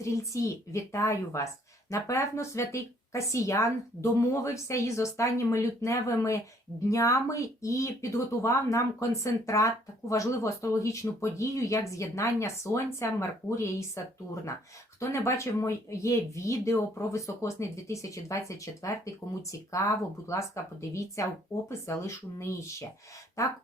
Стрільці, вітаю вас! Напевно, святий Касіян домовився із останніми лютневими днями і підготував нам концентрат, таку важливу астрологічну подію, як з'єднання Сонця, Меркурія і Сатурна. Хто не бачив моє відео про високосний 2024, кому цікаво, будь ласка, подивіться опис залишу нижче. Так,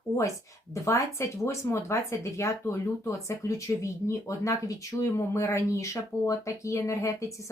ось 28-29 лютого це ключові дні. Однак відчуємо ми раніше по такій енергетиці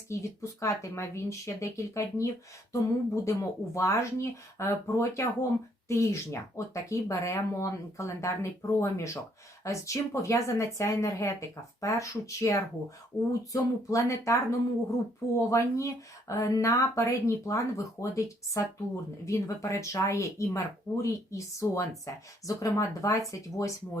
сатурнянській. Відпускатиме він ще декілька днів, тому будемо уважні е, протягом. Тижня, от такий беремо календарний проміжок. Е, З чим пов'язана ця енергетика? В першу чергу у цьому планетарному угрупованні е, на передній план виходить Сатурн. Він випереджає і Меркурій, і Сонце. Зокрема, 28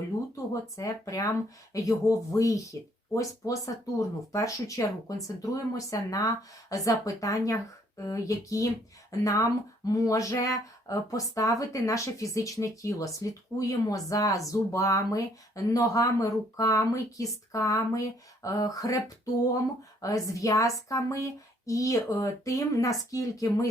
лютого це прям його вихід. Ось по Сатурну в першу чергу концентруємося на запитаннях, е, які нам може е, поставити наше фізичне тіло. Слідкуємо за зубами, ногами, руками, кістками, е, хребтом, зв'язками. І е, тим, наскільки ми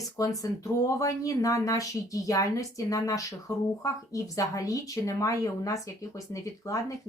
сконцентровані на нашій діяльності, на наших рухах, і взагалі, чи немає у нас якихось невідкладних,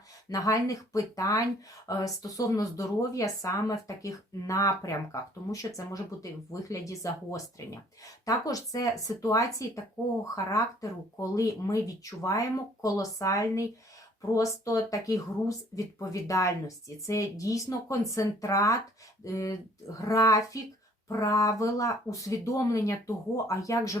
нагальних питань е, стосовно здоров'я саме в таких напрямках, тому що це може бути в вигляді загострення. Також це ситуації такого характеру, коли ми відчуваємо колосальний. Просто такий груз відповідальності. Це дійсно концентрат, е, графік, правила, усвідомлення того, а як же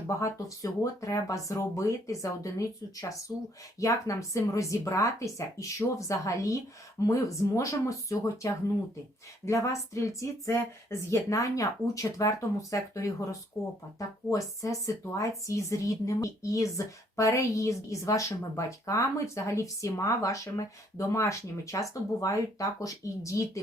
багато всього треба зробити за одиницю часу, як нам з цим розібратися і що взагалі ми зможемо з цього тягнути. Для вас, стрільці, це з'єднання у четвертому секторі гороскопа. Так ось це ситуації з рідними із переїзд із вашими батьками, взагалі всіма вашими домашніми. Часто бувають також і діти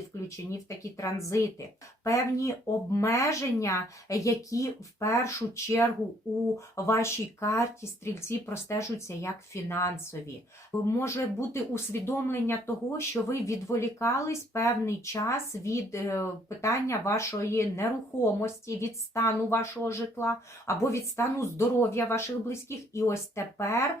включені в такі транзити, певні обмеження, які в першу чергу у вашій карті стрільці простежуються як фінансові. Може бути усвідомлення того, що ви відволікались певний час від е, питання вашої нерухомості, від стану вашого житла або від стану здоров'я ваших близьких. І ось тепер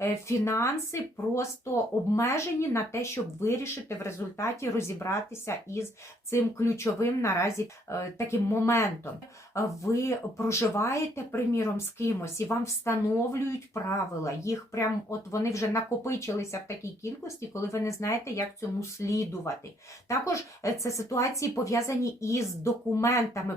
е, фінанси просто обмежені на те, щоб вирішити в результаті розібратися із цим ключовим наразі е, таким моментом. Ви проживаєте, приміром, з кимось, і вам встановлюють правила. Їх прям от вони вже накопичилися в такій кількості, коли ви не знаєте, як цьому слідувати. Також е, це ситуації пов'язані із документами,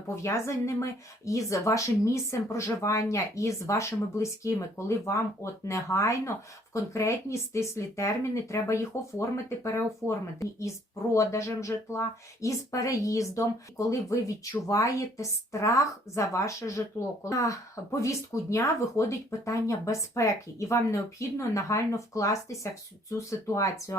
пов'язаними із вашим місцем проживання, із вашими близькими, коли вам от негайно конкретні стислі терміни треба їх оформити, переоформити із продажем житла, із переїздом, коли ви відчуваєте страх за ваше житло. Коли на повістку дня виходить питання безпеки, і вам необхідно нагально вкластися в цю- ситуацію.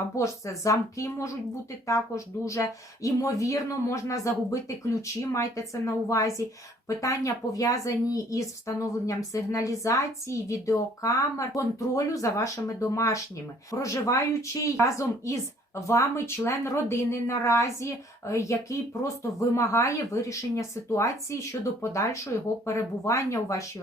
Або ж це замки можуть бути також дуже імовірно, можна загубити ключі, майте це на увазі. Питання пов'язані із встановленням сигналізації, відеокамер, контролю за вашими домашніми, проживаючи разом із вами член родини наразі, е, який просто вимагає вирішення ситуації щодо подальшого його перебування у вашій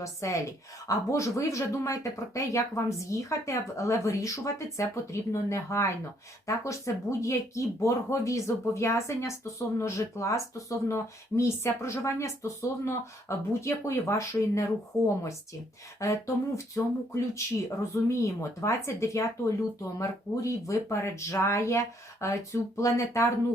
оселі. Або ж ви вже думаєте про те, як вам з'їхати, але вирішувати це потрібно негайно. Також це будь-які боргові зобов'язання стосовно житла, стосовно місця проживання, стосовно е, будь-якої вашої нерухомості. Е, Тому в цьому ключі розуміємо, 29 лютого Меркурій випереджає е, цю планетарну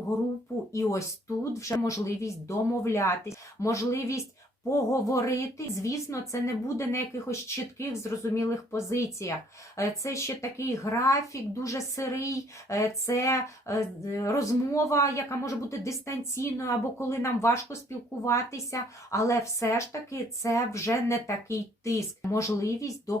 групу, і ось тут вже можливість домовлятись, можливість. Поговорити, звісно, це не буде на якихось чітких зрозумілих позиціях. Е, Це ще такий графік, дуже сирий, е, це е, розмова, яка може бути дистанційною, або коли нам важко спілкуватися, але все ж таки це вже не такий тиск, можливість до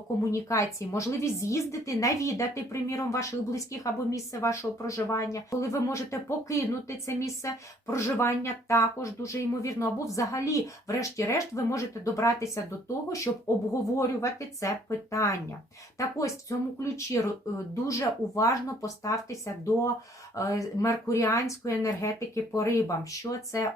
комунікації, можливість з'їздити, навідати, приміром, ваших близьких або місце вашого проживання, коли ви можете покинути це місце проживання, також дуже ймовірно, або взагалі, врешті врешті-решт, ви можете добратися до того, щоб обговорювати це питання. Так ось в цьому ключі е, дуже уважно поставтеся до е, меркуріанської енергетики по рибам. Що це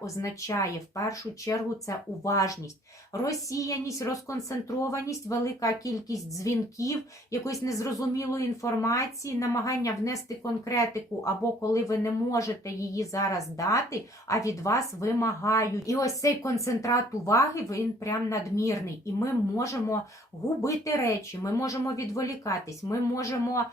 означає? В першу чергу це уважність. Розсіяність, розконцентрованість, велика кількість дзвінків, якоїсь незрозумілої інформації, намагання внести конкретику, або коли ви не можете її зараз дати, а від вас вимагають. І ось цей концентрат уваги він прям надмірний. І ми можемо губити речі, ми можемо відволікатись, ми можемо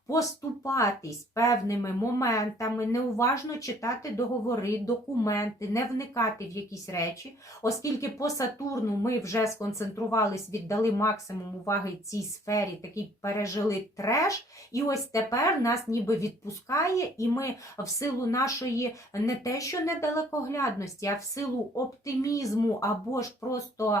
поступатись певними моментами, неуважно читати договори, документи, не вникати в якісь речі, оскільки по Сатурну ми вже сконцентрувались, віддали максимум уваги цій сфері, такий пережили треш, і ось тепер нас ніби відпускає, і ми в силу нашої не те, що недалекоглядності, а в силу оптимізму або ж просто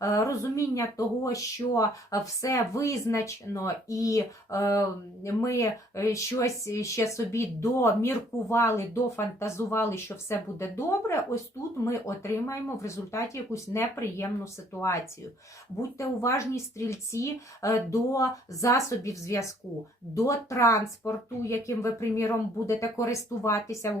е, розуміння того, що все визначено, і е, ми е, щось ще собі доміркували, дофантазували, що все буде добре. Ось тут ми отримаємо в результаті якусь неприємну ситуацію. Будьте уважні, стрільці, е, до засобів зв'язку, до транспорту, яким ви, приміром, будете користуватися у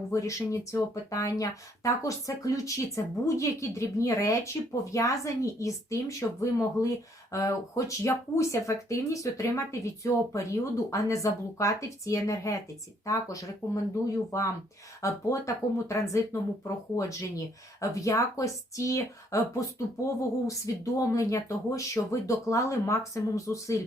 вирішенні цього питання. Також це ключі, це будь-які дрібні речі пов'язані із тим, щоб ви могли е, хоч якусь ефективність отримати від цього періоду, а не заблукати в цій енергетиці. Також рекомендую вам е, по такому транзитному проходженні е, в якості е, поступового усвідомлення того, що ви доклали максимум зусиль.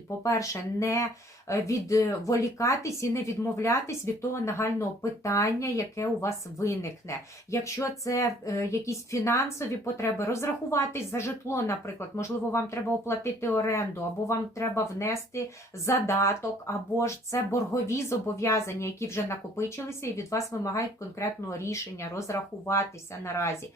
По-перше, не відволікатись і не відмовлятись від того нагального питання, яке у вас виникне. Якщо це е, якісь фінансові потреби, розрахуватись за житло, наприклад, можливо, вам треба оплатити оренду, або вам треба внести задаток, або ж це боргові зобов'язання, які вже накопичилися, і від вас вимагають конкретного рішення, розрахуватися наразі.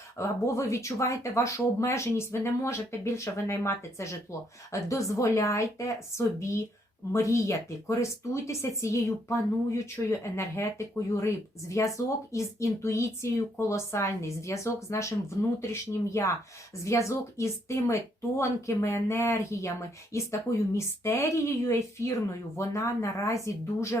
Або ви відчуваєте вашу обмеженість, ви не можете більше винаймати це житло. Е, Дозволяйте собі мріяти, користуйтеся цією пануючою енергетикою риб. Зв'язок із інтуїцією колосальний, зв'язок з нашим внутрішнім я, зв'язок із тими тонкими енергіями, із такою містерією ефірною, вона наразі дуже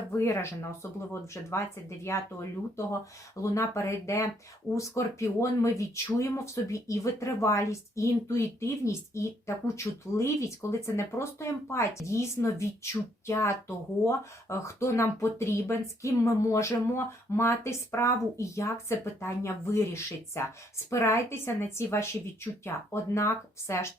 виражена, особливо вже 29 лютого луна перейде у скорпіон. Ми відчуємо в собі і витривалість, і інтуїтивність, і таку чутливість, коли це не просто емпатія, дійсно відчуття того, е, хто нам потрібен, з ким ми можемо мати справу і як це питання вирішиться. Спирайтеся на ці ваші відчуття. Однак, все ж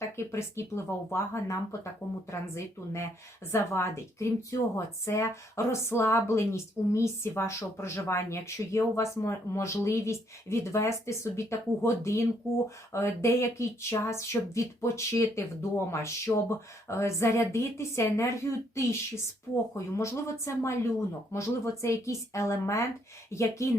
таки, прискіплива увага нам по такому транзиту не завадить. Крім цього, це розслабленість у місці вашого проживання. Якщо є у вас можливість відвести собі таку годинку, е, деякий час, щоб відпочити вдома, щоб е, зарядитися енергією тиші, спокою. Можливо, це малюнок, можливо, це якийсь елемент, який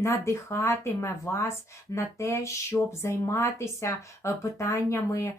надихатиме вас на те, щоб займатися е, питаннями е,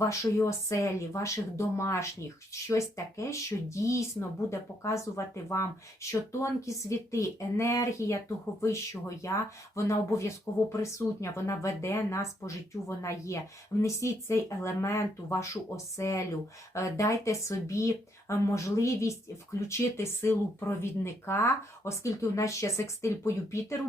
вашої оселі, ваших домашніх, щось таке, що дійсно буде показувати вам, що тонкі світи, енергія того вищого я, вона обов'язково присутня, вона веде нас по життю, вона є. Внесіть цей елемент у вашу оселю, е, дайте собі можливість включити силу провідника, оскільки у нас ще секстиль по Юпітеру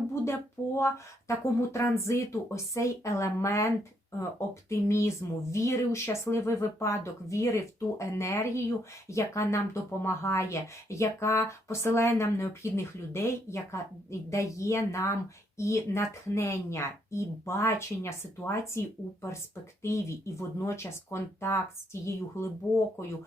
буде по такому транзиту, ось цей елемент. Е, Оптимізму, віри у щасливий випадок, віри в ту енергію, яка нам допомагає, яка посилає нам необхідних людей, яка дає нам і натхнення, і бачення ситуації у перспективі, і водночас контакт з тією глибокою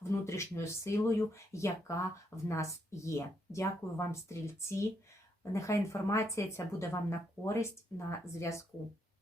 внутрішньою силою, яка в нас є. Дякую вам, стрільці. Нехай інформація ця буде вам на користь на зв'язку.